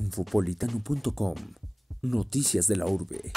infopolitano.com. Noticias de la urbe.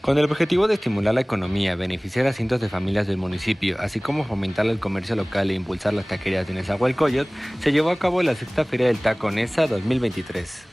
Con el objetivo de estimular la economía, beneficiar a cientos de familias del municipio, así como fomentar el comercio local e impulsar las taquerías de Nezahualcóyotl, se llevó a cabo la sexta Feria del Taco NESA 2023.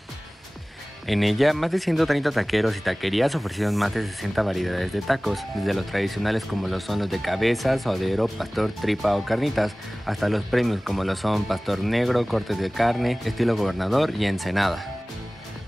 En ella, más de 130 taqueros y taquerías ofrecieron más de 60 variedades de tacos, desde los tradicionales como son los de cabeza, sodero, pastor, tripa o carnitas, hasta los premios como lo son pastor negro, cortes de carne, estilo gobernador y ensenada.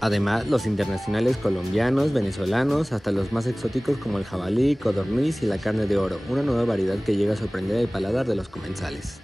Además, los internacionales colombianos, venezolanos, hasta los más exóticos como el jabalí, codorniz y la carne de oro, una nueva variedad que llega a sorprender el paladar de los comensales.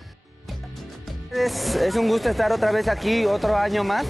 Es, es un gusto estar otra vez aquí, otro año más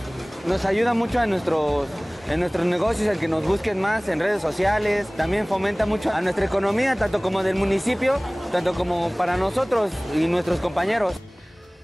nos ayuda mucho en nuestros, en nuestros negocios el que nos busquen más en redes sociales. También fomenta mucho a nuestra economía, tanto como del municipio, tanto como para nosotros y nuestros compañeros.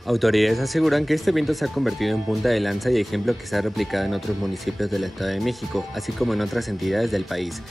Autoridades aseguran que este evento se ha convertido en punta de lanza y ejemplo que se ha replicado en otros municipios del Estado de México, así como en otras entidades del país,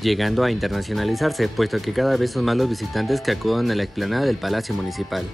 llegando a internacionalizarse, puesto que cada vez son más los visitantes que acuden a la explanada del Palacio Municipal.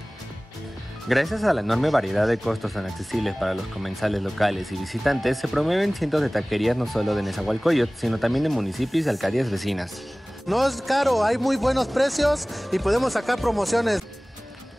Gracias a la enorme variedad de costos tan accesibles para los comensales locales y visitantes, se promueven cientos de taquerías no solo de Nezahualcóyotl, sino también de municipios y alcaldías vecinas. No es caro, hay muy buenos precios y podemos sacar promociones.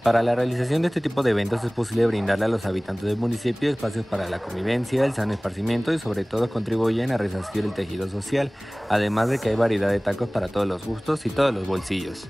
Para la realización de este tipo de eventos es posible brindarle a los habitantes del municipio espacios para la convivencia, el sano esparcimiento y sobre todo contribuyen a resarcir el tejido social, además de que hay variedad de tacos para todos los gustos y todos los bolsillos.